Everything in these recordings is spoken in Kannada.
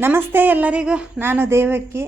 ನಮಸ್ತೆ ಎಲ್ಲರಿಗೂ, ನಾನು ದೇವಕ್ಕಿ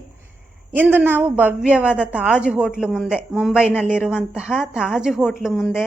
ಇಂದು ನಾವು ಭವ್ಯವಾದ ತಾಜ್ ಹೋಟ್ಲು ಮುಂದೆ, ಮುಂಬೈನಲ್ಲಿರುವಂತಹ ತಾಜ್ ಹೋಟ್ಲು ಮುಂದೆ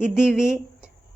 ಇದ್ದೀವಿ.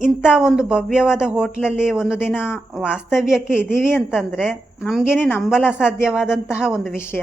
ಇಂಥ ಒಂದು ಭವ್ಯವಾದ ಹೋಟ್ಲಲ್ಲಿ ಒಂದು ದಿನ ವಾಸ್ತವ್ಯಕ್ಕೆ ಇದ್ದೀವಿ ಅಂತಂದರೆ ನಮಗೇನೆ ನಂಬಲ ಸಾಧ್ಯವಾದಂತಹ ಒಂದು ವಿಷಯ.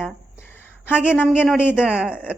ಹಾಗೆ ನಮಗೆ ನೋಡಿ ಇದು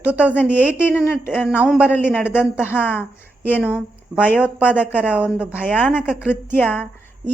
ಟೂ ತೌಸಂಡ್ ಏಯ್ಟೀನ್ ನವಂಬರಲ್ಲಿ ನಡೆದಂತಹ ಏನು ಭಯೋತ್ಪಾದಕರ ಒಂದು ಭಯಾನಕ ಕೃತ್ಯ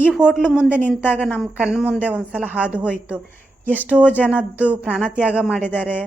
ಈ ಹೋಟ್ಲು ಮುಂದೆ ನಿಂತಾಗ ನಮ್ಮ ಕಣ್ಣು ಮುಂದೆ ಒಂದು ಸಲ ಹಾದು ಹೋಯಿತು. ಎಷ್ಟೋ ಜನದ್ದು ಪ್ರಾಣತ್ಯಾಗ ಮಾಡಿದ್ದಾರೆ.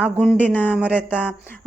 ಆ ಗುಂಡಿನ ಮೊರೆತ,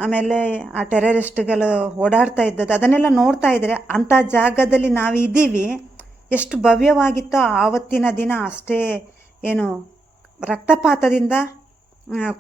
ಆಮೇಲೆ ಆ ಟೆರರಿಸ್ಟ್ಗಳು ಓಡಾಡ್ತಾ ಇದ್ದದ್ದು, ಅದನ್ನೆಲ್ಲ ನೋಡ್ತಾ ಇದ್ದರೆ ಅಂಥ ಜಾಗದಲ್ಲಿ ನಾವು ಇದ್ದೀವಿ ಎಷ್ಟು ಭವ್ಯವಾಗಿತ್ತೋ ಆವತ್ತಿನ ದಿನ ಅಷ್ಟೇ ಏನು ರಕ್ತಪಾತದಿಂದ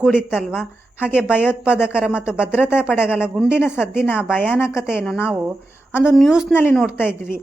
ಕೂಡಿತ್ತಲ್ವ? ಹಾಗೆ ಭಯೋತ್ಪಾದಕರ ಮತ್ತು ಭದ್ರತಾ ಪಡೆಗಳ ಗುಂಡಿನ ಸದ್ದಿನ ಭಯಾನಕತೆಯನ್ನು ನಾವು ಅಂದು ನ್ಯೂಸ್ನಲ್ಲಿ ನೋಡ್ತಾ ಇದ್ವಿ.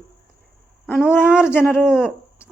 ನೂರಾರು ಜನರು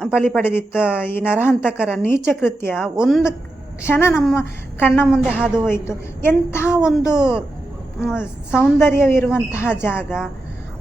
ಬಲಿ ಪಡೆದಿತ್ತು ಈ ನರಹಂತಕರ ನೀಚ ಕೃತ್ಯ ಒಂದು ಕ್ಷಣ ನಮ್ಮ ಕಣ್ಣ ಮುಂದೆ ಹಾದು ಹೋಯಿತು. ಎಂಥ ಒಂದು ಸೌಂದರ್ಯವಿರುವಂತಹ ಜಾಗ.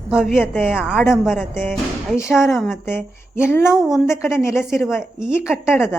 ಭವ್ಯತೆ, ಆಡಂಬರತೆ, ಐಷಾರಾಮತೆ ಎಲ್ಲವೂ ಒಂದೇ ಕಡೆ ನೆಲೆಸಿರುವ ಈ ಕಟ್ಟಡದ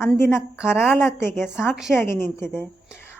ಅಂದಿನ ಕರಾಲತೆಗೆ ಸಾಕ್ಷಿಯಾಗಿ ನಿಂತಿದೆ.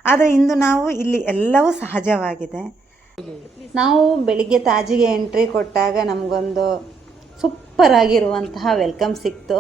ಆದರೆ ಇಂದು ನಾವು ಇಲ್ಲಿ ಎಲ್ಲವೂ ಸಹಜವಾಗಿದೆ. ನಾವು ಬೆಳಿಗ್ಗೆ ತಾಜಿಗೆ ಎಂಟ್ರಿ ಕೊಟ್ಟಾಗ ನಮಗೊಂದು ಸೂಪರ್ ಆಗಿರುವಂತಹ ವೆಲ್ಕಮ್ ಸಿಕ್ತು.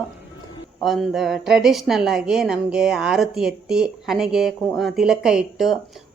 ಒಂದು ಟ್ರೆಡಿಷ್ನಲ್ ಆಗಿ ನಮಗೆ ಆರತಿ ಎತ್ತಿ, ಹಣೆಗೆ ಕು, ತಿಲಕ ಇಟ್ಟು,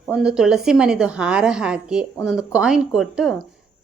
ಒಂದು ತುಳಸಿ ಮನೆದು ಹಾರ ಹಾಕಿ, ಒಂದೊಂದು ಕಾಯಿನ್ ಕೊಟ್ಟು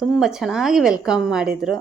ತುಂಬ ಚೆನ್ನಾಗಿ ವೆಲ್ಕಮ್ ಮಾಡಿದರು.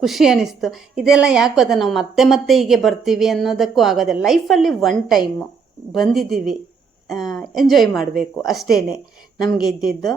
ಖುಷಿ ಅನ್ನಿಸ್ತು ಇದೆಲ್ಲ ಯಾಕೋ ಅದು ನಾವು ಮತ್ತೆ ಮತ್ತೆ ಹೀಗೆ ಬರ್ತೀವಿ ಅನ್ನೋದಕ್ಕೂ ಆಗೋದಿಲ್ಲ. ಲೈಫಲ್ಲಿ ಒನ್ ಟೈಮು ಬಂದಿದ್ದೀವಿ. ಎಂಜಾಯ್ ಮಾಡಬೇಕು ಅಷ್ಟೇ ನಮಗೆ ಇದ್ದಿದ್ದು.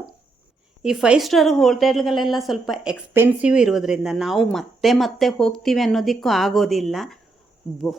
ಈ ಫೈವ್ ಸ್ಟಾರ್ ಹೋಟೆಲ್ಗಳೆಲ್ಲ ಸ್ವಲ್ಪ ಎಕ್ಸ್ಪೆನ್ಸಿವ್ ಇರೋದ್ರಿಂದ ನಾವು ಮತ್ತೆ ಮತ್ತೆ ಹೋಗ್ತೀವಿ ಅನ್ನೋದಕ್ಕೂ ಆಗೋದಿಲ್ಲ.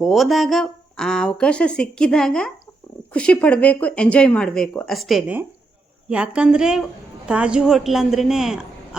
ಹೋದಾಗ ಆ ಅವಕಾಶ ಸಿಕ್ಕಿದಾಗ ಖುಷಿ ಪಡಬೇಕು ಎಂಜಾಯ್ ಮಾಡಬೇಕು ಅಷ್ಟೇ ಯಾಕಂದರೆ ತಾಜು ಹೋಟ್ಲ್ ಅಂದ್ರೇ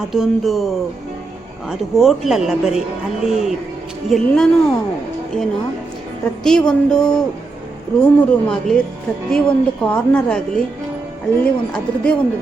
ಅದೊಂದು, ಅದು ಹೋಟ್ಲಲ್ಲ ಬರೀ, ಅಲ್ಲಿ ಎಲ್ಲನೂ ಏನು ಪ್ರತಿಯೊಂದು ರೂಮು ರೂಮ್ ಆಗಲಿ, ಪ್ರತಿಯೊಂದು ಕಾರ್ನರ್ ಆಗಲಿ ಅಲ್ಲಿ ಒಂದು ಅದರದ್ದೇ ಒಂದು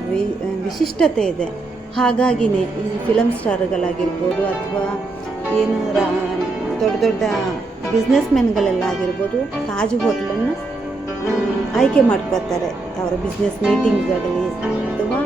ವಿಶಿಷ್ಟತೆ ಇದೆ. ಹಾಗಾಗಿನೇ ಈ ಫಿಲಮ್ ಸ್ಟಾರ್ಗಳಾಗಿರ್ಬೋದು ಅಥವಾ ಏನು ದೊಡ್ಡ ದೊಡ್ಡ ಬಿಸ್ನೆಸ್ ಮೆನ್ಗಳೆಲ್ಲ ಆಗಿರ್ಬೋದು, ತಾಜ್ ಹೋಟ್ಲನ್ನು ಆಯ್ಕೆ ಮಾಡ್ಕೊಳ್ತಾರೆ ಅವರ ಬಿಸ್ನೆಸ್ ಮೀಟಿಂಗ್ಸಾಗಲಿ ಅಥವಾ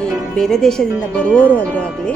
ಈ ಬೇರೆ ದೇಶದಿಂದ ಬರುವವರು ಆದರೂ ಆಗಲಿ,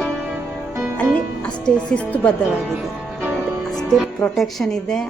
ಅಲ್ಲಿ ಅಷ್ಟೇ ಶಿಸ್ತುಬದ್ಧವಾಗಿದೆ. ಅಷ್ಟೇ ಪ್ರೊಟೆಕ್ಷನ್ ಇದೆ.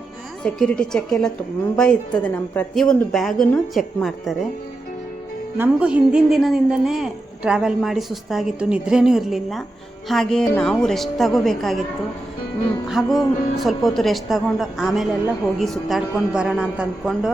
ಸೆಕ್ಯೂರಿಟಿ ಚೆಕ್ ಎಲ್ಲ ತುಂಬ ಇರ್ತದೆ. ನಮ್ಮ ಪ್ರತಿಯೊಂದು ಬ್ಯಾಗನ್ನು ಚೆಕ್ ಮಾಡ್ತಾರೆ. ನಮಗೂ ಹಿಂದಿನ ದಿನದಿಂದನೇ ಟ್ರಾವೆಲ್ ಮಾಡಿ ಸುಸ್ತಾಗಿತ್ತು, ನಿದ್ರೆನೂ ಇರಲಿಲ್ಲ. ಹಾಗೆ ನಾವು ರೆಸ್ಟ್ ತಗೋಬೇಕಾಗಿತ್ತು. ಹಾಗೂ ಸ್ವಲ್ಪ ಹೊತ್ತು ರೆಸ್ಟ್ ತಗೊಂಡು ಆಮೇಲೆಲ್ಲ ಹೋಗಿ ಸುತ್ತಾಡ್ಕೊಂಡು ಬರೋಣ ಅಂತ ಅಂದ್ಕೊಂಡು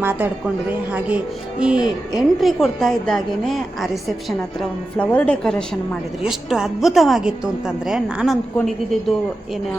ಮಾತಾಡ್ಕೊಂಡ್ವಿ. ಹಾಗೆ ಈ ಎಂಟ್ರಿ ಕೊಡ್ತಾ ಇದ್ದಾಗೇ ಆ ರಿಸೆಪ್ಷನ್ ಹತ್ರ ಒಂದು ಫ್ಲವರ್ ಡೆಕೋರೇಷನ್ ಮಾಡಿದ್ರು. ಎಷ್ಟು ಅದ್ಭುತವಾಗಿತ್ತು ಅಂತಂದರೆ ನಾನು ಅಂದ್ಕೊಂಡಿದ್ದು ಏನು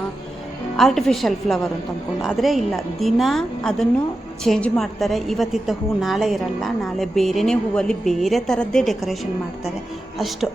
ಆರ್ಟಿಫಿಷಿಯಲ್ ಫ್ಲವರ್ ಅಂತ ಅಂದ್ಕೊಂಡು ಆದರೆ ಇಲ್ಲ, ದಿನ ಅದನ್ನು ಚೇಂಜ್ ಮಾಡ್ತಾರೆ. ಇವತ್ತಿದ್ದ ಹೂ ನಾಳೆ ಇರಲ್ಲ, ನಾಳೆ ಬೇರೆನೇ ಹೂವಲ್ಲಿ ಬೇರೆ ಥರದ್ದೇ ಡೆಕೋರೇಷನ್ ಮಾಡ್ತಾರೆ. ಅಷ್ಟು.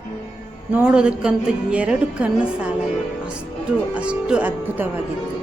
ನೋಡೋದಕ್ಕಂತೂ ಎರಡು ಕಣ್ಣು ಸಾಲಲ್ಲ. ಅಷ್ಟು ಅಷ್ಟು ಅದ್ಭುತವಾಗಿತ್ತು.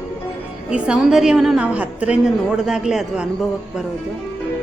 ಈ ಸೌಂದರ್ಯವನ್ನು ನಾವು ಹತ್ತಿರದಿಂದ ನೋಡಿದಾಗಲೇ ಅದು ಅನುಭವಕ್ಕೆ ಬರೋದು.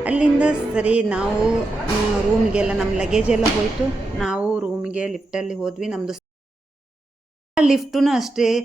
ಅಲ್ಲಿಂದ ಸರಿ, ನಾವು ರೂಮಿಗೆಲ್ಲ ನಮ್ಮ ಲಗೇಜ್ ಎಲ್ಲ ಹೋಯಿತು. ನಾವು ರೂಮಿಗೆ ಲಿಫ್ಟಲ್ಲಿ ಹೋದ್ವಿ. ನಮ್ಮದು ಲಿಫ್ಟೂ ಅಷ್ಟೇ.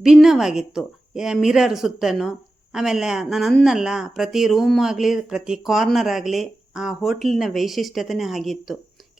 ಭಿನ್ನವಾಗಿತ್ತು. ಮಿರರ್ ಸುತ್ತನು, ಆಮೇಲೆ ನಾನು ಅನ್ನಲ್ಲ ಪ್ರತಿ ರೂಮ್ ಆಗಲಿ, ಪ್ರತಿ ಕಾರ್ನರ್ ಆಗಲಿ, ಆ ಹೋಟ್ಲಿನ ವೈಶಿಷ್ಟ್ಯತೆನೇ ಆಗಿತ್ತು.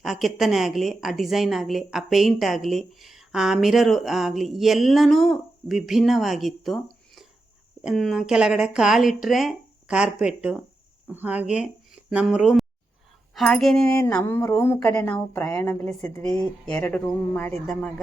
ಆ ಕೆತ್ತನೆ ಆಗಲಿ, ಆ ಡಿಸೈನ್ ಆಗಲಿ, ಆ ಪೇಂಟ್ ಆಗಲಿ, ಆ ಮಿರರು ಆಗಲಿ, ಎಲ್ಲನೂ ವಿಭಿನ್ನವಾಗಿತ್ತು. ಕೆಳಗಡೆ ಕಾಲಿಟ್ಟರೆ ಕಾರ್ಪೆಟ್ಟು ಹಾಗೆ ನಮ್ಮ ರೂಮ್ ಹಾಗೆಯೇ ನಮ್ಮ ರೂಮ್ ಕಡೆ ನಾವು ಪ್ರಯಾಣ ಬೆಳೆಸಿದ್ವಿ ಎರಡು ರೂಮ್ ಮಾಡಿದ್ದ ಮಗ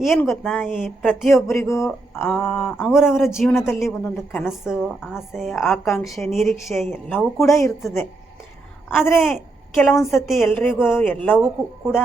ಏನು ಗೊತ್ತಾ? ಈ ಪ್ರತಿಯೊಬ್ಬರಿಗೂ ಅವರವರ ಜೀವನದಲ್ಲಿ ಒಂದೊಂದು ಕನಸು, ಆಸೆ, ಆಕಾಂಕ್ಷೆ, ನಿರೀಕ್ಷೆ ಎಲ್ಲವೂ ಕೂಡ ಇರ್ತದೆ. ಆದರೆ, ಕೆಲವೊಂದು ಸತಿ ಎಲ್ರಿಗೂ ಎಲ್ಲವೂ ಕೂಡ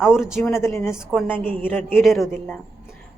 ಅವ್ರ ಜೀವನದಲ್ಲಿ ನೆನೆಸ್ಕೊಂಡಂಗೆ ಇರೋ, ಈಡೇರೋದಿಲ್ಲ.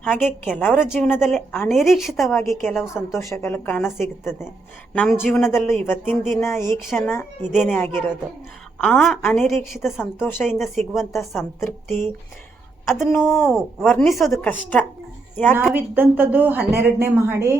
ಹಾಗೆ ಕೆಲವರ ಜೀವನದಲ್ಲಿ ಅನಿರೀಕ್ಷಿತವಾಗಿ ಕೆಲವು ಸಂತೋಷಗಳು ಕಾಣಸಿಗುತ್ತದೆ ನಮ್ಮ ಜೀವನದಲ್ಲೂ ಇವತ್ತಿನ ದಿನ, ಈ ಕ್ಷಣ ಇದೇನೇ ಆಗಿರೋದು. ಆ ಅನಿರೀಕ್ಷಿತ ಸಂತೋಷದಿಂದ ಸಿಗುವಂಥ ಸಂತೃಪ್ತಿ ಅದನ್ನು ವರ್ಣಿಸೋದು ಕಷ್ಟ. ನಾವಿದ್ದಂಥದ್ದು ಹನ್ನೆರಡನೇ ಮಹಡಿ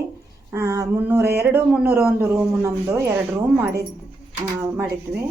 ಮುನ್ನೂರ ಎರಡು ಮುನ್ನೂರ ಒಂದು ರೂಮು ನಮ್ಮದು ಎರಡು ರೂಮ್ ಮಾಡಿದ್ ಆ, ಮಾಡಿದ್ವಿ.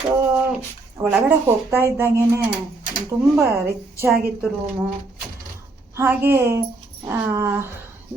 ಸೊ ಒಳಗಡೆ ಹೋಗ್ತಾ ಇದ್ದಾಗೇ ತುಂಬ ರಿಚ್ ಆಗಿತ್ತು ರೂಮು ಹಾಗೆ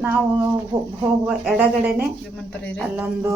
ನಾವು ಹೋಗುವ ಎಡಗಡೆನೆ ಅಲ್ಲೊಂದು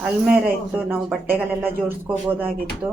ಅಲ್ಮೇರ ಇತ್ತು. ನಾವು ಬಟ್ಟೆಗಳೆಲ್ಲ ಜೋಡಿಸ್ಕೋಬೋದಾಗಿತ್ತು.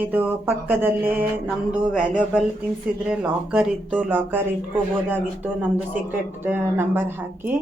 ಇದು ಪಕ್ಕದಲ್ಲೇ ನಮ್ಮದು ವ್ಯಾಲ್ಯೂಬಲ್ ಥಿಂಗ್ಸ್ ಇದ್ದರೆ ಲಾಕರ್ ಇತ್ತು ಲಾಕರ್ ಇಟ್ಕೋಬೋದಾಗಿತ್ತು ನಮ್ಮದು ಸೀಕ್ರೆಟ್ ನಂಬರ್ ಹಾಕಿ.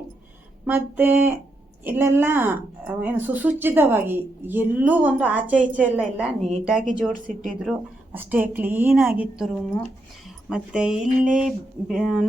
ಮತ್ತು ಇಲ್ಲೆಲ್ಲ, ಏನು ಸುಸುಚ್ಚಿತವಾಗಿ ಎಲ್ಲೂ ಒಂದು ಆಚೆ ಈಚೆ ಎಲ್ಲ ಇಲ್ಲ, ನೀಟಾಗಿ ಜೋಡಿಸಿಟ್ಟಿದ್ರು. ಅಷ್ಟೇ ಕ್ಲೀನಾಗಿತ್ತು ರೂಮು ಮತ್ತು ಇಲ್ಲಿ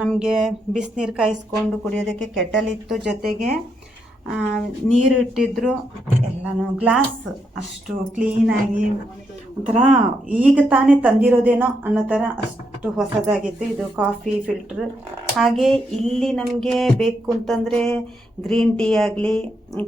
ನಮಗೆ ಬಿಸಿನೀರು ಕಾಯಿಸ್ಕೊಂಡು ಕುಡಿಯೋದಕ್ಕೆ ಕೆಟಲ್ ಇತ್ತು ಜೊತೆಗೆ. ನೀರು ಇಟ್ಟಿದ್ರು, ಎಲ್ಲನೂ ಗ್ಲಾಸ್ ಅಷ್ಟು ಕ್ಲೀನಾಗಿ ಒಂಥರ ಈಗ ತಾನೇ ತಂದಿರೋದೇನೋ ಅನ್ನೋ ಥರ ಅಷ್ಟು ಹೊಸದಾಗಿತ್ತು. ಇದು ಕಾಫಿ ಫಿಲ್ಟ್ರ್ ಹಾಗೆ ಇಲ್ಲಿ ನಮಗೆ ಬೇಕು ಅಂತಂದರೆ ಗ್ರೀನ್ ಟೀ ಆಗಲಿ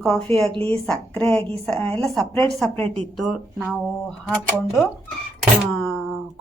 ಕಾಫಿ ಆಗಲಿ, ಸಕ್ಕರೆ ಆಗಿ ಸ, ಎಲ್ಲ ಸಪ್ರೇಟ್ ಸಪ್ರೇಟ್ ಇತ್ತು. ನಾವು ಹಾಕ್ಕೊಂಡು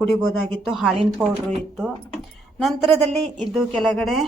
ಕುಡಿಬೋದಾಗಿತ್ತು, ಹಾಲಿನ ಪೌಡ್ರು ಇತ್ತು. ನಂತರದಲ್ಲಿ ಇದು ಕೆಳಗಡೆ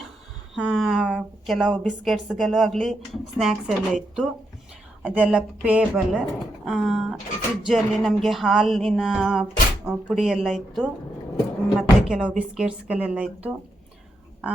ಕೆಲವು ಬಿಸ್ಕೆಟ್ಸ್ಗಳು ಆಗಲಿ ಸ್ನ್ಯಾಕ್ಸ್ ಎಲ್ಲ ಇತ್ತು. ಅದೆಲ್ಲ ಪೇಬಲ್ ಫ್ರಿಜ್ಜಲ್ಲಿ ನಮಗೆ ಹಾಲಿನ ಪುಡಿ ಎಲ್ಲ ಇತ್ತು. ಮತ್ತು ಕೆಲವು ಬಿಸ್ಕೆಟ್ಸ್ಗಳೆಲ್ಲ ಇತ್ತು.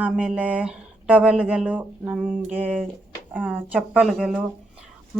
ಆಮೇಲೆ ಟವಲ್ಗಳು, ನಮಗೆ ಚಪ್ಪಲ್ಗಳು,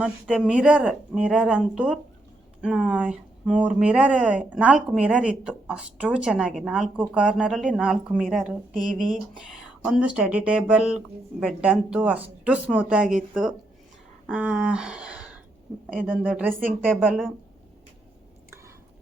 ಮತ್ತು ಮಿರರ್ ಮಿರರ್ ಅಂತೂ ಮೂರು ಮಿರರ್, ನಾಲ್ಕು ಮಿರರ್ ಇತ್ತು. ಅಷ್ಟು ಚೆನ್ನಾಗಿ, ನಾಲ್ಕು ಕಾರ್ನರಲ್ಲಿ ನಾಲ್ಕು ಮಿರರ್, ಟಿ ವಿ ಒಂದು ಸ್ಟಡಿ ಟೇಬಲ್ ಬೆಡ್ ಅಂತೂ ಅಷ್ಟು ಸ್ಮೂತಾಗಿತ್ತು ಇದೊಂದು ಡ್ರೆಸ್ಸಿಂಗ್ ಟೇಬಲ್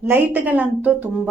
ಲೈಟ್ಗಳಂತೂ ತುಂಬ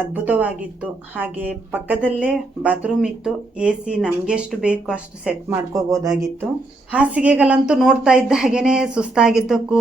ಅದ್ಭುತವಾಗಿತ್ತು. ಹಾಗೆ ಪಕ್ಕದಲ್ಲೇ ಬಾತ್ರೂಮ್ ಇತ್ತು. ಎ ಸಿ ನಮಗೆ ಎಷ್ಟು ಬೇಕು ಅಷ್ಟು ಸೆಟ್ ಮಾಡ್ಕೋಬೋದಾಗಿತ್ತು. ಹಾಸಿಗೆಗಳಂತೂ ನೋಡ್ತಾ ಇದ್ದ ಹಾಗೇನೆ ಸುಸ್ತಾಗಿದ್ದಕ್ಕೂ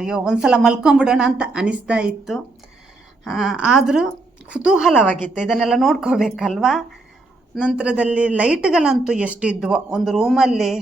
ಅಯ್ಯೋ, ಒಂದ್ಸಲ ಮಲ್ಕೊಂಬಿಡೋಣ ಅಂತ ಅನಿಸ್ತಾ ಇತ್ತು. ಆದರೂ ಕುತೂಹಲವಾಗಿತ್ತು. ಇದನ್ನೆಲ್ಲ ನೋಡ್ಕೋಬೇಕಲ್ವಾ? ನಂತರದಲ್ಲಿ ಲೈಟ್ಗಳಂತೂ ಎಷ್ಟಿದ್ವೋ, ಒಂದು ರೂಮಲ್ಲಿ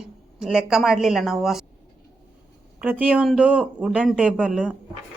ಲೆಕ್ಕ ಮಾಡಲಿಲ್ಲ ನಾವು ಪ್ರತಿಯೊಂದು ವುಡನ್ ಟೇಬಲ್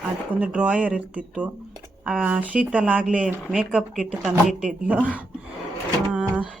ಅದಕ್ಕೊಂದು ಡ್ರಾಯರ್ ಇರ್ತಿತ್ತು. ಶೀತಲಾಗಲಿ ಶೀತಲ್ ಮೇಕಪ್ ಕಿಟ್ ತಂದಿಟ್ಟಿದ್ಲು.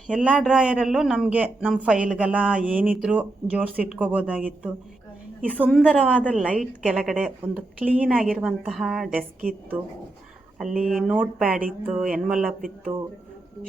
ಎಲ್ಲ ಡ್ರಾಯರಲ್ಲೂ ನಮಗೆ ನಮ್ಮ ಫೈಲ್ಗೆಲ್ಲ ಏನಿದ್ರು ಜೋಡಿಸಿಟ್ಕೋಬೋದಾಗಿತ್ತು. ಈ ಸುಂದರವಾದ ಲೈಟ್ ಕೆಳಗಡೆ ಒಂದು ಕ್ಲೀನ್ ಆಗಿರುವಂತಹ ಡೆಸ್ಕ್ ಇತ್ತು. ಅಲ್ಲಿ ನೋಟ್ ಪ್ಯಾಡ್ ಇತ್ತು ಎನ್ಮಲಪ್ ಇತ್ತು.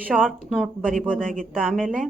ಶಾರ್ಟ್ ನೋಟ್ ಬರಿಬೋದಾಗಿತ್ತು. ಆಮೇಲೆ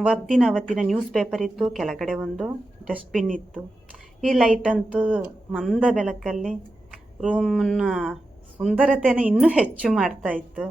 ಅವತ್ತಿನ ಅವತ್ತಿನ ನ್ಯೂಸ್ ಪೇಪರ್ ಇತ್ತು, ಕೆಳಗಡೆ ಒಂದು ಡಸ್ಟ್ಬಿನ್ ಇತ್ತು. ಈ ಲೈಟ್ ಅಂತೂ ಮಂದ ಬೆಳಕಲ್ಲಿ ರೂಮನ್ನ ಸುಂದರತೆಯನ್ನು ಇನ್ನೂ ಹೆಚ್ಚು ಮಾಡ್ತಾ ಇತ್ತು.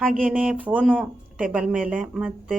ಹಾಗೆಯೇ ಫೋನು ಟೇಬಲ್ ಮೇಲೆ ಮತ್ತು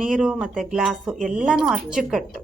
ನೀರು ಮತ್ತು ಗ್ಲಾಸು ಎಲ್ಲನೂ ಅಚ್ಚುಕಟ್ಟು.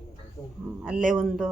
ಅಲ್ಲೇ ಒಂದು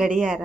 ಗಡಿಯಾರ.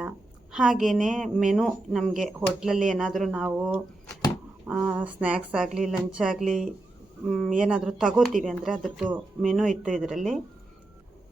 ಹಾಗೆಯೇ ಮೆನು ನಮಗೆ ಹೋಟ್ಲಲ್ಲಿ ಏನಾದರೂ ನಾವು ಸ್ನ್ಯಾಕ್ಸ್ ಆಗಲಿ ಲಂಚ್ ಆಗಲಿ ಏನಾದರೂ ತಗೋತೀವಿ ಅಂದರೆ ಅದರದ್ದು ಮೆನು ಇತ್ತು ಇದರಲ್ಲಿ.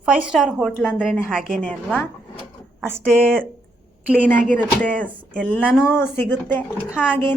ಫೈವ್ ಸ್ಟಾರ್ ಹೋಟ್ಲ್ ಅಂದ್ರೇ ಹಾಗೇನೆ ಅಲ್ವಾ? ಅಷ್ಟೇ ಕ್ಲೀನಾಗಿರುತ್ತೆ ಎಲ್ಲನೂ ಸಿಗುತ್ತೆ ಹಾಗೇ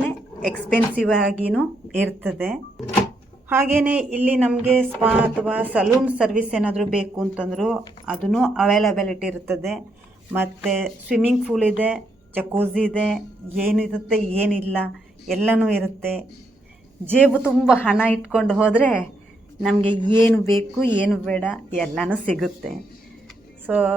ಎಕ್ಸ್ಪೆನ್ಸಿವ್ ಆಗಿಯೂ ಇರ್ತದೆ. ಹಾಗೆಯೇ ಇಲ್ಲಿ ನಮಗೆ ಸ್ಪಾ ಅಥವಾ ಸಲೂನ್ ಸರ್ವಿಸ್ ಏನಾದರೂ ಬೇಕು ಅಂತಂದರೂ ಅದನ್ನು ಅವೈಲಬಿಲಿಟಿ ಇರ್ತದೆ. ಮತ್ತು ಸ್ವಿಮ್ಮಿಂಗ್ ಪೂಲ್ ಇದೆ ಚಕೋಸಿ ಇದೆ, ಏನಿರುತ್ತೆ, ಏನಿಲ್ಲ. ಎಲ್ಲನೂ ಇರುತ್ತೆ. ಜೇಬು ತುಂಬ ಹಣ ಇಟ್ಕೊಂಡು ಹೋದರೆ ನಮಗೆ ಏನು ಬೇಕು, ಏನು ಬೇಡ, ಎಲ್ಲನೂ ಸಿಗುತ್ತೆ. ಸೊ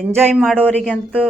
ಎಂಜಾಯ್ ಮಾಡೋರಿಗಂತೂ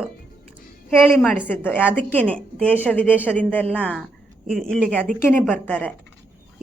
ಹೇಳಿ ಮಾಡಿಸಿದ್ದು. ಅದಕ್ಕೇ ದೇಶ ವಿದೇಶದಿಂದೆಲ್ಲ ಇಲ್ಲಿಗೆ ಅದಕ್ಕೇ ಬರ್ತಾರೆ.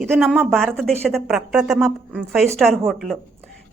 ಇದು ನಮ್ಮ ಭಾರತ ದೇಶದ ಪ್ರಪ್ರಥಮ ಫೈವ್ ಸ್ಟಾರ್ ಹೋಟ್ಲು.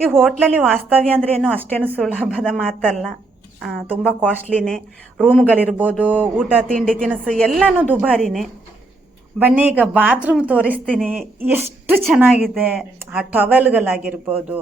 ಈ ಹೋಟ್ಲಲ್ಲಿ ವಾಸ್ತವ್ಯ ಅಂದರೆ ಏನು? ಅಷ್ಟೇನು ಸುಲಭದ ಮಾತಲ್ಲ. ತುಂಬ ಕಾಸ್ಟ್ಲಿನೇ ರೂಮ್ಗಳಿರ್ಬೋದು ಊಟ, ತಿಂಡಿ, ತಿನಿಸು ಎಲ್ಲನೂ ದುಬಾರಿನೇ. ಬನ್ನಿ ಈಗ ಬಾತ್ರೂಮ್ ತೋರಿಸ್ತೀನಿ. ಎಷ್ಟು ಚೆನ್ನಾಗಿದೆ. ಆ ಟವೆಲ್ಗಳಾಗಿರ್ಬೋದು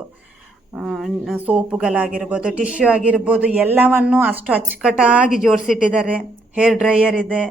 ಸೋಪುಗಳಾಗಿರ್ಬೋದು, ಟಿಶ್ಯೂ ಆಗಿರ್ಬೋದು, ಎಲ್ಲವನ್ನು ಅಷ್ಟು ಅಚ್ಚುಕಟ್ಟಾಗಿ ಜೋಡಿಸಿಟ್ಟಿದ್ದಾರೆ. ಹೇರ್ ಡ್ರೈಯರ್ ಇದೆ.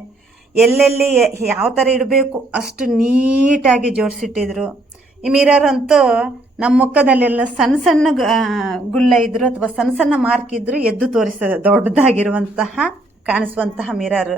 ಎಲ್ಲೆಲ್ಲಿ ಯಾವ ಥರ ಇಡಬೇಕು ಅಷ್ಟು ನೀಟಾಗಿ ಜೋಡಿಸಿಟ್ಟಿದ್ರು. ಈ ಮಿರರ್ ಅಂತೂ ನಮ್ಮ ಮುಖದಲ್ಲೆಲ್ಲ ಸಣ್ಣ ಸಣ್ಣ ಗುಳ್ಳ ಇದ್ರು ಅಥವಾ ಸಣ್ಣ ಸಣ್ಣ ಮಾರ್ಕ್ ಇದ್ರು ಎದ್ದು ತೋರಿಸ್ತದೆ ದೊಡ್ಡದಾಗಿರುವಂತಹ, ಕಾಣಿಸುವಂತಹ ಮಿರರ್.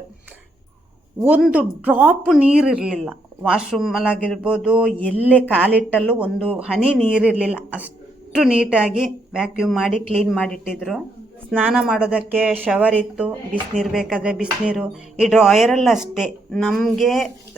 ಒಂದು ಡ್ರಾಪ್ ನೀರಿರಲಿಲ್ಲ ವಾಶ್ರೂಮಲ್ಲಾಗಿರ್ಬೋದು ಎಲ್ಲೇ ಕಾಲಿಟ್ಟಲ್ಲೂ ಒಂದು ಹನಿ ನೀರಿರಲಿಲ್ಲ ಅಷ್ಟು ನೀಟಾಗಿ ವ್ಯಾಕ್ಯೂಮ್ ಮಾಡಿ ಕ್ಲೀನ್ ಮಾಡಿಟ್ಟಿದ್ರು. ಸ್ನಾನ ಮಾಡೋದಕ್ಕೆ ಶವರ್ ಇತ್ತು, ಬಿಸಿನೀರು ಬೇಕಾದರೆ ಬಿಸಿನೀರು. ಈ ಡ್ರಾಯರಲ್ಲಿ ಅಷ್ಟೇ. ನಮಗೆ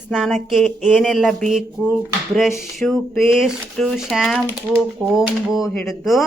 ಸ್ನಾನಕ್ಕೆ ಏನೆಲ್ಲ ಬೇಕು? ಬ್ರಷ್ಷು ಪೇಸ್ಟು ಶ್ಯಾಂಪು ಕೋಂಬು ಹಿಡಿದು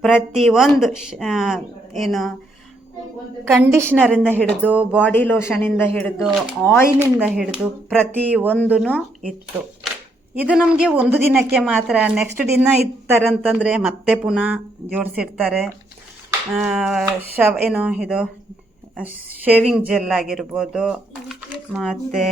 ಪ್ರತಿಯೊಂದು ಏನು ಕಂಡೀಷ್ನರಿಂದ ಹಿಡಿದು, ಬಾಡಿ ಲೋಷನಿಂದ ಹಿಡಿದು, ಆಯಿಲಿಂದ ಹಿಡಿದು ಪ್ರತಿಯೊಂದೂ ಇತ್ತು. ಇದು ನಮಗೆ ಒಂದು ದಿನಕ್ಕೆ ಮಾತ್ರ, ನೆಕ್ಸ್ಟ್ ದಿನ ಇರ್ತಾರಂತಂದರೆ ಮತ್ತೆ ಪುನಃ ಜೋಡಿಸಿರ್ತಾರೆ ಶವ್, ಏನು ಇದು, ಶೇವಿಂಗ್ ಜೆಲ್ ಆಗಿರ್ಬೋದು, ಮತ್ತು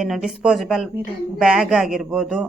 ಏನು ಡಿಸ್ಪೋಸಿಬಲ್ ಬ್ಯಾಗ್ ಆಗಿರ್ಬೋದು,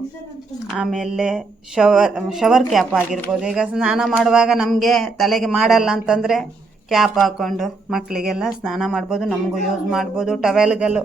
ಆಮೇಲೆ ಶವರ್ ಶವರ್ ಕ್ಯಾಪ್ ಆಗಿರ್ಬೋದು. ಈಗ ಸ್ನಾನ ಮಾಡುವಾಗ ನಮಗೆ ತಲೆಗೆ ಮಾಡಲ್ಲ ಅಂತಂದರೆ ಕ್ಯಾಪ್ ಹಾಕ್ಕೊಂಡು ಮಕ್ಕಳಿಗೆಲ್ಲ ಸ್ನಾನ ಮಾಡ್ಬೋದು, ನಮಗೂ ಯೂಸ್ ಮಾಡ್ಬೋದು, ಟವೆಲ್ಗಳು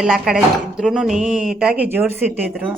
ಎಲ್ಲ ಕಡೆ ಇದ್ರೂ ನೀಟಾಗಿ ಜೋಡಿಸಿಟ್ಟಿದ್ರು.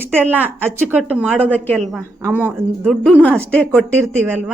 ಇಷ್ಟೆಲ್ಲ ಅಚ್ಚುಕಟ್ಟು ಮಾಡೋದಕ್ಕೆ ಅಲ್ವಾ? ಅಮೌ ದುಡ್ಡು ಅಷ್ಟೇ ಕೊಟ್ಟಿರ್ತೀವಲ್ವ?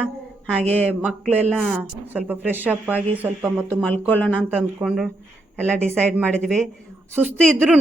ಹಾಗೆ ಮಕ್ಕಳೆಲ್ಲ ಸ್ವಲ್ಪ ಫ್ರೆಶ್ ಅಪ್ ಆಗಿ ಸ್ವಲ್ಪ ಮತ್ತು ಮಲ್ಕೊಳ್ಳೋಣ ಅಂತ ಅಂದ್ಕೊಂಡು ಎಲ್ಲ ಡಿಸೈಡ್ ಮಾಡಿದ್ವಿ. ಸುಸ್ತು ಇದ್ರೂ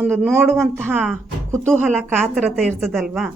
ಒಂದು ನೋಡುವಂತಹ ಕುತೂಹಲ, ಕಾತರತೆ ಇರ್ತದಲ್ವಾ?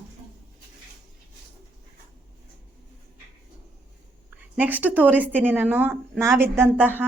ನೆಕ್ಸ್ಟ್ ತೋರಿಸ್ತೀನಿ ನಾನು. ನಾವಿದ್ದಂತಹ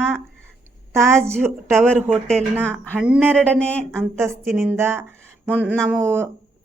ತಾಜ್ ಟವರ್ ಹೋಟೆಲ್ನ ಹನ್ನೆರಡನೇ ಅಂತಸ್ತಿನಿಂದ ಮುನ್ ನಾವು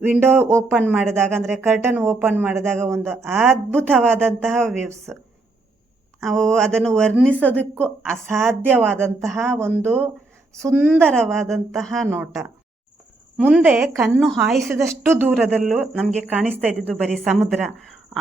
ವಿಂಡೋ ಓಪನ್ ಮಾಡಿದಾಗ, ಅಂದರೆ ಕರ್ಟನ್ ಓಪನ್ ಮಾಡಿದಾಗ ಒಂದು ಅದ್ಭುತವಾದಂತಹ ವ್ಯೂವ್ಸ್ ನಾವು ಅದನ್ನು ವರ್ಣಿಸೋದಕ್ಕೂ ಅಸಾಧ್ಯವಾದಂತಹ ಒಂದು ಸುಂದರವಾದಂತಹ ನೋಟ. ಮುಂದೆ ಕಣ್ಣು ಹಾಯಿಸಿದಷ್ಟು ದೂರದಲ್ಲೂ ನಮಗೆ ಕಾಣಿಸ್ತಾ ಇದ್ದಿದ್ದು ಬರೀ ಸಮುದ್ರ.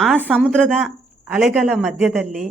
ಆ ಸಮುದ್ರದ ಅಲೆಗಳ ಮಧ್ಯದಲ್ಲಿ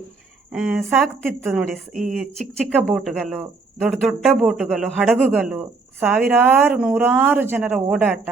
ಸಾಗ್ತಿತ್ತು ನೋಡಿ. ಈ ಚಿಕ್ಕ ಚಿಕ್ಕ ಬೋಟುಗಳು, ದೊಡ್ಡ ದೊಡ್ಡ ಬೋಟುಗಳು, ಹಡಗುಗಳು, ಸಾವಿರಾರು ನೂರಾರು ಜನರ ಓಡಾಟ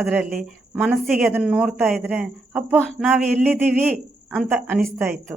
ಅದರಲ್ಲಿ. ಮನಸ್ಸಿಗೆ ಅದನ್ನು ನೋಡ್ತಾ ಇದ್ದರೆ ಅಪ್ಪ, ನಾವು ಎಲ್ಲಿದ್ದೀವಿ ಅಂತ ಅನಿಸ್ತಾ ಇತ್ತು.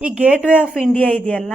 ಈ ಗೇಟ್ ವೇ ಆಫ್ ಇಂಡಿಯಾ ಇದೆಯಲ್ಲ?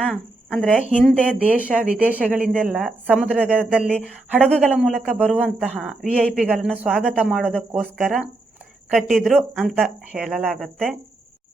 ಅಂದರೆ ಹಿಂದೆ ದೇಶ, ವಿದೇಶಗಳಿಂದೆಲ್ಲ ಸಮುದ್ರದಲ್ಲಿ ಹಡಗುಗಳ ಮೂಲಕ ಬರುವಂತಹ ವಿ ಐ ಪಿಗಳನ್ನು ಸ್ವಾಗತ ಮಾಡೋದಕ್ಕೋಸ್ಕರ ಕಟ್ಟಿದ್ರು ಅಂತ ಹೇಳಲಾಗುತ್ತೆ.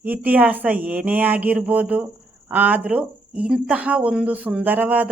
ಇತಿಹಾಸ ಏನೇ ಆಗಿರ್ಬೋದು, ಆದರೂ ಇಂತಹ ಒಂದು ಸುಂದರವಾದ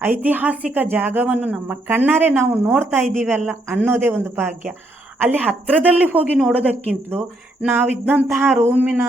ಐತಿಹಾಸಿಕ ಜಾಗವನ್ನು ನಮ್ಮ ಕಣ್ಣಾರೆ ನಾವು ನೋಡ್ತಾ ಇದ್ದೀವಲ್ಲ ಅನ್ನೋದೇ ಒಂದು ಭಾಗ್ಯ. ಅಲ್ಲಿ ಹತ್ತಿರದಲ್ಲಿ ಹೋಗಿ ನೋಡೋದಕ್ಕಿಂತಲೂ ನಾವಿದ್ದಂತಹ ರೂಮಿನ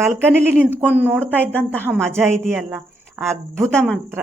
ಬಾಲ್ಕನಿಲಿ ನಿಂತ್ಕೊಂಡು ನೋಡ್ತಾ ಇದ್ದಂತಹ ಮಜಾ ಇದೆಯಲ್ಲ. ಅದ್ಭುತ ಮಂತ್ರ.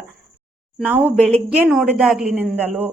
ನಾವು ಬೆಳಿಗ್ಗೆ ನೋಡಿದಾಗ್ಲಿನಿಂದಲೂ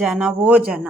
ಜನವೋ ಜನ.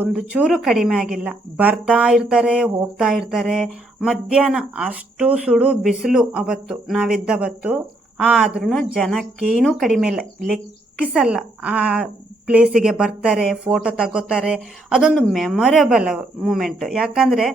ಒಂದು ಚೂರು ಕಡಿಮೆ ಆಗಿಲ್ಲ. ಬರ್ತಾ ಇರ್ತಾರೆ, ಹೋಗ್ತಾ ಇರ್ತಾರೆ. ಮಧ್ಯಾಹ್ನ ಅಷ್ಟು ಸುಡು ಬಿಸಿಲು ಅವತ್ತು, ನಾವಿದ್ದವತ್ತು. ಆದ್ರೂ ಜನಕ್ಕೇನೂ ಕಡಿಮೆ ಇಲ್ಲ. ಲೆಕ್ಕಿಸಲ್ಲ. ಆ ಪ್ಲೇಸಿಗೆ ಬರ್ತಾರೆ, ಫೋಟೋ ತಗೋತಾರೆ. ಅದೊಂದು ಮೆಮೊರೇಬಲ್ ಮೂಮೆಂಟ್. ಯಾಕಂದರೆ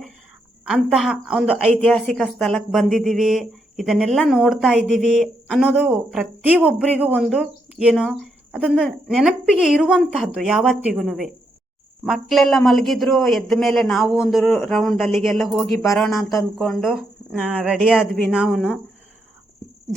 ಅಂತಹ ಒಂದು ಐತಿಹಾಸಿಕ ಸ್ಥಳಕ್ಕೆ ಬಂದಿದ್ದೀವಿ, ಇದನ್ನೆಲ್ಲ ನೋಡ್ತಾ ಇದ್ದೀವಿ ಅನ್ನೋದು ಪ್ರತಿಯೊಬ್ಬರಿಗೂ ಒಂದು ಏನು, ಅದೊಂದು ನೆನಪಿಗೆ ಇರುವಂತಹದ್ದು ಯಾವತ್ತಿಗೂ ಮಕ್ಕಳೆಲ್ಲ ಮಲಗಿದ್ರು, ಎದ್ದ ಮೇಲೆ ನಾವು ಒಂದು ರೌಂಡ್ ಅಲ್ಲಿಗೆಲ್ಲ ಹೋಗಿ ಬರೋಣ ಅಂತ ಅಂದ್ಕೊಂಡು ರೆಡಿ ಆದ್ವಿ ನಾವು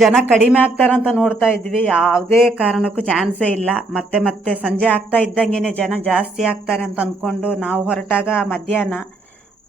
ಜನ ಕಡಿಮೆ ಆಗ್ತಾರಂತ ನೋಡ್ತಾ ಇದ್ವಿ. ಯಾವುದೇ ಕಾರಣಕ್ಕೂ ಚಾನ್ಸೇ ಇಲ್ಲ. ಮತ್ತೆ ಮತ್ತೆ ಸಂಜೆ ಆಗ್ತಾ ಇದ್ದಂಗೆ ಜನ ಜಾಸ್ತಿ ಆಗ್ತಾರೆ ಅಂತ ಅಂದ್ಕೊಂಡು ನಾವು ಹೊರಟಾಗ ಮಧ್ಯಾಹ್ನ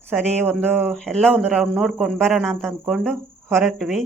ಸರಿ ಒಂದು, ಎಲ್ಲ ಒಂದು ರೌಂಡ್ ನೋಡ್ಕೊಂಡು ಬರೋಣ ಅಂತ ಅಂದ್ಕೊಂಡು ಹೊರಟ್ವಿ.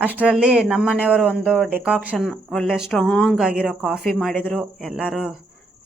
ಅಷ್ಟರಲ್ಲಿ ನಮ್ಮನೆಯವರು ಒಂದು ಡಿಕಾಕ್ಷನ್ ಒಳ್ಳೆ ಸ್ಟ್ರಾಂಗ್ ಆಗಿರೋ ಕಾಫಿ ಮಾಡಿದರು. ಎಲ್ಲರೂ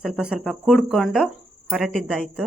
ಸ್ವಲ್ಪ ಸ್ವಲ್ಪ ಕೂಡ್ಕೊಂಡು ಹೊರಟಿದ್ದಾಯಿತು.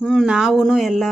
ಹ್ಞೂ ನಾವೂ ಎಲ್ಲ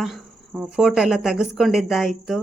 ಫೋಟೋ ಎಲ್ಲ ತೆಗೆಸ್ಕೊಂಡಿದ್ದಾಯಿತು.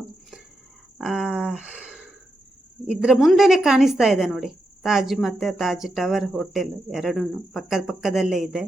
ಇದರ ಮುಂದೆನೇ ಕಾಣಿಸ್ತಾ ಇದೆ ನೋಡಿ. ತಾಜ್ ಮತ್ತು ತಾಜ್ ಟವರ್ ಹೋಟೆಲ್ ಎರಡೂ ಪಕ್ಕದ ಪಕ್ಕದಲ್ಲೇ ಇದೆ.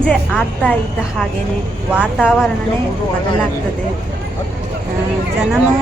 ಸಂಜೆ ಆಗ್ತಾ ಇದ್ದ ಹಾಗೇನೆ ವಾತಾವರಣವೇ ಬದಲಾಗ್ತದೆ. ಜನನೂ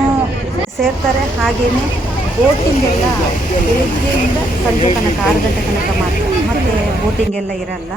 ಸೇರ್ತಾರೆ ಹಾಗೆಯೇ ಬೋಟಿಂಗ್ ಎಲ್ಲ ಬೆಳಿಗ್ಗೆಯಿಂದ ಸಂಜೆ ತನಕ, ಆರು ಗಂಟೆ ತನಕ ಮಾತ್ರ. ಮತ್ತು ಬೋಟಿಂಗ್ ಎಲ್ಲ ಇರಲ್ಲ.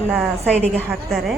ಎಲ್ಲ ಸೈಡಿಗೆ ಹಾಕ್ತಾರೆ.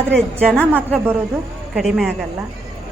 ಆದರೆ ಜನ ಮಾತ್ರ ಬರೋದು ಕಡಿಮೆ ಆಗಲ್ಲ.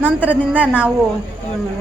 ನಂತರದಿಂದ ನಾವು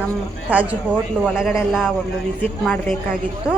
ನಮ್ಮ ತಾಜ್ ಹೋಟ್ಲು ಒಳಗಡೆ ಎಲ್ಲ ಒಂದು ವಿಸಿಟ್ ಮಾಡಬೇಕಾಗಿತ್ತು.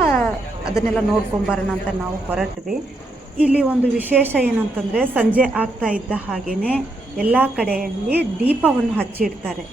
ಅದನ್ನೆಲ್ಲ ನೋಡ್ಕೊಂಬರೋಣ ಅಂತ ನಾವು ಹೊರಟ್ವಿ. ಇಲ್ಲಿ ಒಂದು ವಿಶೇಷ ಏನಂತಂದರೆ ಸಂಜೆ ಆಗ್ತಾ ಇದ್ದ ಹಾಗೆಯೇ ಎಲ್ಲ ಕಡೆಯಲ್ಲಿ ದೀಪವನ್ನು ಹಚ್ಚಿಡ್ತಾರೆ.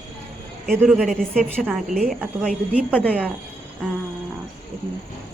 ಎದುರುಗಡೆ ರಿಸೆಪ್ಷನ್ ಆಗಲಿ ಅಥವಾ ಇದು ದೀಪದ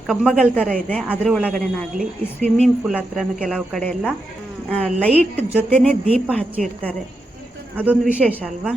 ಕಂಬಗಳ ಥರ ಇದೆ. ಅದರ ಒಳಗಡೆನಾಗಲಿ ಈ ಸ್ವಿಮ್ಮಿಂಗ್ ಪೂಲ್ ಹತ್ರನೂ ಕೆಲವು ಕಡೆ ಎಲ್ಲ ಲೈಟ್ ಜೊತೆನೇ ದೀಪ ಹಚ್ಚಿಡ್ತಾರೆ. ಅದೊಂದು ವಿಶೇಷ ಅಲ್ವಾ?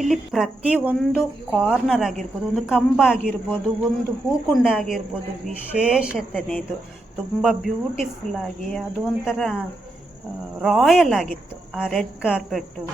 ಇಲ್ಲಿ ಪ್ರತಿಯೊಂದು ಕಾರ್ನರ್ ಆಗಿರ್ಬೋದು, ಒಂದು ಕಂಬ ಆಗಿರ್ಬೋದು, ಒಂದು ಹೂಕುಂಡ ಆಗಿರ್ಬೋದು, ವಿಶೇಷತೆನೇ ಇದು. ತುಂಬ ಬ್ಯೂಟಿಫುಲ್ ಆಗಿ ಅದು ಒಂಥರ ರಾಯಲ್ ಆಗಿತ್ತು. ಆ ರೆಡ್ ಕಾರ್ಪೆಟ್ಟು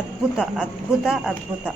ಅದ್ಭುತ ಅದ್ಭುತ ಅದ್ಭುತ.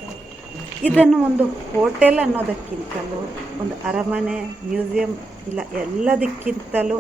ಇದನ್ನು ಒಂದು ಹೋಟೆಲ್ ಅನ್ನೋದಕ್ಕಿಂತಲೂ, ಒಂದು ಅರಮನೆ ಮ್ಯೂಸಿಯಂ ಇಲ್ಲ ಎಲ್ಲದಕ್ಕಿಂತಲೂ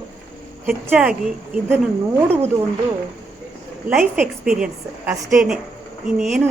ಹೆಚ್ಚಾಗಿ ಇದನ್ನು ನೋಡುವುದು ಒಂದು ಲೈಫ್ ಎಕ್ಸ್ಪೀರಿಯನ್ಸ್ ಅಷ್ಟೇ ಇನ್ನೇನು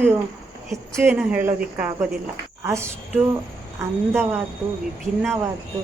ಹೆಚ್ಚು ಏನು ಹೇಳೋದಕ್ಕಾಗೋದಿಲ್ಲ. ಅಷ್ಟು ಅಂದವಾದ್ದು, ವಿಭಿನ್ನವಾದ್ದು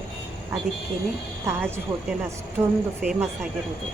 ಅದಕ್ಕೇ ತಾಜ್ ಹೋಟೆಲ್ ಅಷ್ಟೊಂದು ಫೇಮಸ್ ಆಗಿರೋದು.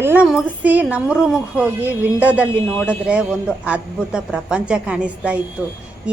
ಎಲ್ಲ ಮುಗಿಸಿ ನಮ್ಮ ರೂಮಿಗೆ ಹೋಗಿ ವಿಂಡೋದಲ್ಲಿ ನೋಡಿದ್ರೆ ಒಂದು ಅದ್ಭುತ ಪ್ರಪಂಚ ಕಾಣಿಸ್ತಾ ಇತ್ತು.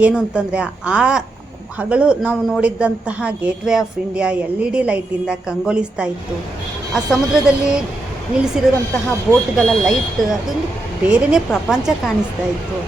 ಏನು ಅಂತಂದರೆ ಆ ಹಗಲು ನಾವು ನೋಡಿದ್ದಂತಹ Gateway of India L E D ಲೈಟಿಂದ ಕಂಗೊಳಿಸ್ತಾ ಇತ್ತು. ಆ ಸಮುದ್ರದಲ್ಲಿ ನಿಲ್ಲಿಸಿರುವಂತಹ ಬೋಟ್ಗಳ ಲೈಟ್ ಅದೊಂದು ಬೇರೆಯೇ ಪ್ರಪಂಚ ಕಾಣಿಸ್ತಾ ಇತ್ತು.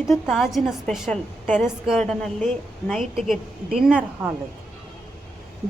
ಇದು ತಾಜಿನ ಸ್ಪೆಷಲ್ ಟೆರೆಸ್ ಗಾರ್ಡನಲ್ಲಿ ನೈಟ್ಗೆ ಡಿನ್ನರ್ ಹಾಲ್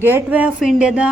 ಗೇಟ್ವೇ ಆಫ್ ಇಂಡಿಯಾದ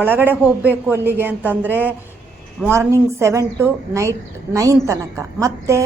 ಒಳಗಡೆ ಹೋಗಬೇಕು ಅಲ್ಲಿಗೆ ಅಂತಂದರೆ morning seven to night nine ತನಕ. ಮತ್ತೆ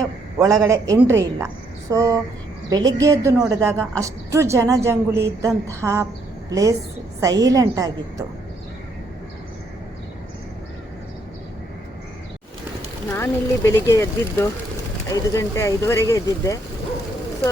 ಒಳಗಡೆ ಎಂಟ್ರಿ ಇಲ್ಲ. ಸೊ ಬೆಳಿಗ್ಗೆ ಎದ್ದು ನೋಡಿದಾಗ ಅಷ್ಟು ಜನ ಜಂಗುಳಿ ಇದ್ದಂತಹ ಪ್ಲೇಸ್ ಸೈಲೆಂಟ್ ಆಗಿತ್ತು. ನಾನಿಲ್ಲಿ ಬೆಳಿಗ್ಗೆ ಎದ್ದಿದ್ದು ಐದು ಗಂಟೆ ಐದುವರೆಗೆ ಎದ್ದಿದ್ದೆ. ಸೊ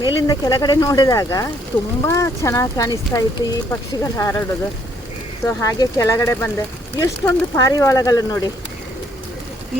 ಮೇಲಿಂದ ಕೆಳಗಡೆ ನೋಡಿದಾಗ ತುಂಬ ಚೆನ್ನಾಗಿ ಕಾಣಿಸ್ತಾ ಇತ್ತು ಈ ಪಕ್ಷಿಗಳು ಹಾರಾಡೋದು. ಸೊ ಹಾಗೆ ಕೆಳಗಡೆ ಬಂದೆ. ಎಷ್ಟೊಂದು ಪಾರಿವಾಳಗಳು ನೋಡಿ.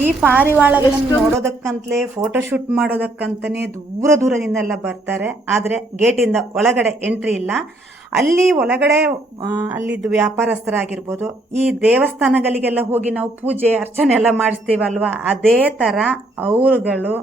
ಈ ಪಾರಿವಾಳಗಳನ್ನು ನೋಡೋದಕ್ಕಂತಲೇ ಫೋಟೋ ಶೂಟ್ ಮಾಡೋದಕ್ಕಂತಲೇ ದೂರ ದೂರದಿಂದೆಲ್ಲ ಬರ್ತಾರೆ. ಆದರೆ ಗೇಟಿಂದ ಒಳಗಡೆ ಎಂಟ್ರಿ ಇಲ್ಲ. ಅಲ್ಲಿ ಒಳಗಡೆ ಅಲ್ಲಿದ್ದು ವ್ಯಾಪಾರಸ್ಥರಾಗಿರ್ಬೋದು. ಈ ದೇವಸ್ಥಾನಗಳಿಗೆಲ್ಲ ಹೋಗಿ ನಾವು ಪೂಜೆ ಅರ್ಚನೆ ಎಲ್ಲ ಮಾಡಿಸ್ತೀವಲ್ವ? ಅದೇ ಥರ ಅವರುಗಳು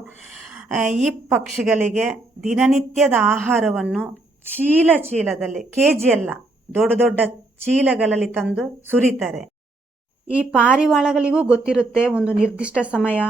ಈ ಪಕ್ಷಿಗಳಿಗೆ ದಿನನಿತ್ಯದ ಆಹಾರವನ್ನು ಚೀಲ ಚೀಲದಲ್ಲಿ ಕೆ ಜಿ ಅಲ್ಲ, ದೊಡ್ಡ ದೊಡ್ಡ ಚೀಲಗಳಲ್ಲಿ ತಂದು ಸುರಿತಾರೆ. ಈ ಪಾರಿವಾಳಗಳಿಗೂ ಗೊತ್ತಿರುತ್ತೆ, ಒಂದು ನಿರ್ದಿಷ್ಟ ಸಮಯ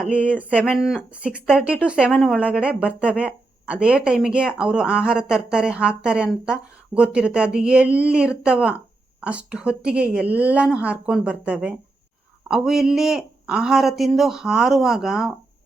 ಅಲ್ಲಿ seven six thirty to seven ಒಳಗಡೆ ಬರ್ತವೆ. ಅದೇ ಟೈಮಿಗೆ ಅವರು ಆಹಾರ ತರ್ತಾರೆ, ಹಾಕ್ತಾರೆ ಅಂತ ಗೊತ್ತಿರುತ್ತೆ. ಅದು ಎಲ್ಲಿರ್ತವ ಅಷ್ಟು ಹೊತ್ತಿಗೆ ಎಲ್ಲನೂ ಹಾರ್ಕೊಂಡು ಬರ್ತವೆ. ಅವು ಇಲ್ಲಿ ಆಹಾರ ತಿಂದು ಹಾರುವಾಗ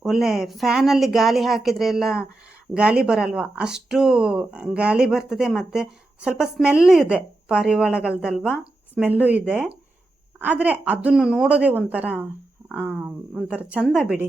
ಒಳ್ಳೆ ಫ್ಯಾನಲ್ಲಿ ಗಾಳಿ ಹಾಕಿದರೆ ಎಲ್ಲ ಗಾಳಿ ಬರಲ್ವ? ಅಷ್ಟು ಗಾಳಿ ಬರ್ತದೆ ಮತ್ತು ಸ್ವಲ್ಪ ಸ್ಮೆಲ್ಲು ಇದೆ ಪಾರಿವಾಳಗಳ್ದಲ್ವ? ಸ್ಮೆಲ್ಲು ಇದೆ. ಆದರೆ ಅದನ್ನು ನೋಡೋದೇ ಒಂಥರ ಒಂಥರ ಚಂದ ಬಿಡಿ.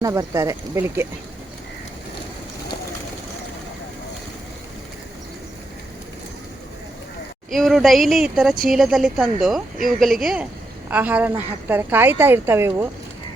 ಬರ್ತಾರೆ ಬೆಳಿಗ್ಗೆ. ಇವರು ಡೈಲಿ ಈ ಥರ ಚೀಲದಲ್ಲಿ ತಂದು ಇವುಗಳಿಗೆ ಆಹಾರನ ಹಾಕ್ತಾರೆ. ಕಾಯ್ತಾ ಇರ್ತವೆ ಇವು.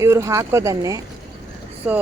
ಇವರು ಹಾಕೋದನ್ನೇ. ಸೊ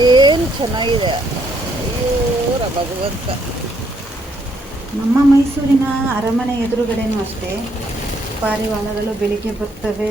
ಏನು ಚೆನ್ನಾಗಿದೆ? ಅಯ್ಯೋರ ಭಗವಂತ. ನಮ್ಮ ಮೈಸೂರಿನ ಅರಮನೆ ಎದುರುಗಡೆನೂ ಅಷ್ಟೇ. ಪಾರಿವಾಳಗಳು ಬೆಳಿಗ್ಗೆ ಬರ್ತವೆ,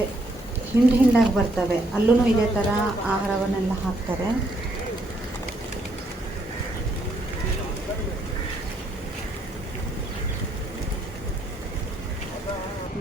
ಹಿಂಡು ಹಿಂಡಾಗಿ ಬರ್ತವೆ. ಅಲ್ಲೂ ಇದೇ ಥರ ಆಹಾರವನ್ನೆಲ್ಲ ಹಾಕ್ತಾರೆ.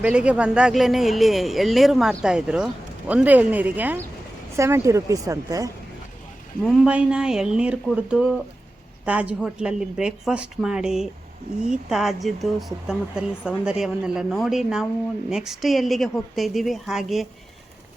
ಬೆಳಿಗ್ಗೆ ಬಂದಾಗಲೇ ಇಲ್ಲಿ ಎಳ್ನೀರು ಮಾರ್ತಾಯಿದ್ರು ಒಂದು ಎಳ್ನೀರಿಗೆ ಸೆವೆಂಟಿ ರುಪೀಸ್ ಅಂತೆ. ಮುಂಬೈನ ಎಳ್ನೀರು ಕುಡಿದು ತಾಜ್ ಹೋಟ್ಲಲ್ಲಿ ಬ್ರೇಕ್ಫಾಸ್ಟ್ ಮಾಡಿ, ಈ ತಾಜ್ದು ಸುತ್ತಮುತ್ತಲಿನ ಸೌಂದರ್ಯವನ್ನೆಲ್ಲ ನೋಡಿ ನಾವು ನೆಕ್ಸ್ಟ್ ಎಲ್ಲಿಗೆ ಹೋಗ್ತಾ ಇದ್ದೀವಿ, ಹಾಗೆ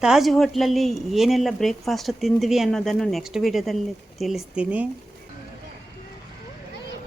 ತಾಜ್ ಹೋಟ್ಲಲ್ಲಿ ಏನೆಲ್ಲ ಬ್ರೇಕ್ಫಾಸ್ಟ್ ತಿಂದ್ವಿ ಅನ್ನೋದನ್ನು ನೆಕ್ಸ್ಟ್ ವಿಡಿಯೋದಲ್ಲಿ ತಿಳಿಸ್ತೀನಿ.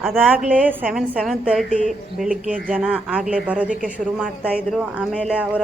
ಅದಾಗಲೇ ಸೆವೆನ್ ಸೆವೆನ್ ತರ್ಟಿ ಬೆಳಿಗ್ಗೆ ಜನ ಆಗಲೇ ಬರೋದಕ್ಕೆ ಶುರು ಮಾಡ್ತಾಯಿದ್ರು ಆಮೇಲೆ ಅವರ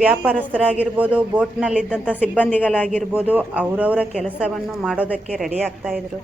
ವ್ಯಾಪಾರಸ್ಥರಾಗಿರ್ಬೋದು, ಬೋಟ್ನಲ್ಲಿದ್ದಂಥ ಸಿಬ್ಬಂದಿಗಳಾಗಿರ್ಬೋದು, ಅವರವರ ಕೆಲಸವನ್ನು ಮಾಡೋದಕ್ಕೆ ರೆಡಿ ಆಗ್ತಾಯಿದ್ರು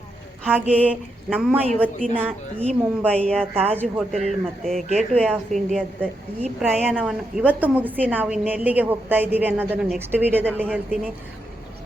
ಹಾಗೆಯೇ ನಮ್ಮ ಇವತ್ತಿನ ಈ ಮುಂಬೈಯ ತಾಜ್ ಹೋಟೆಲ್ ಮತ್ತು ಗೇಟ್ವೇ ಆಫ್ ಇಂಡಿಯಾದ ಈ ಪ್ರಯಾಣವನ್ನು ಇವತ್ತು ಮುಗಿಸಿ ನಾವು ಇನ್ನೆಲ್ಲಿಗೆ ಹೋಗ್ತಾ ಇದ್ದೀವಿ ಅನ್ನೋದನ್ನು ನೆಕ್ಸ್ಟ್ ವಿಡಿಯೋದಲ್ಲಿ ಹೇಳ್ತೀನಿ.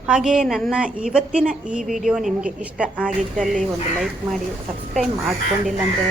ಹಾಗೆಯೇ ನನ್ನ ಇವತ್ತಿನ ಈ ವಿಡಿಯೋ ನಿಮಗೆ ಇಷ್ಟ ಆಗಿದ್ದಲ್ಲಿ ಒಂದು ಲೈಕ್ ಮಾಡಿ, ಸಬ್ಸ್ಕ್ರೈಬ್ ಮಾಡ್ಕೊಂಡಿಲ್ಲ ಅಂದರೆ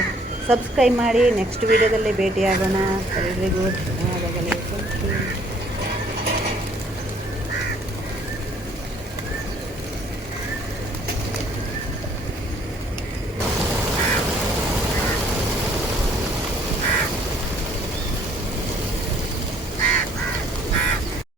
ಸಬ್ಸ್ಕ್ರೈಬ್ ಮಾಡಿ. ನೆಕ್ಸ್ಟ್ ವಿಡಿಯೋದಲ್ಲಿ ಭೇಟಿಯಾಗೋಣ. ಎಲ್ರಿಗೂ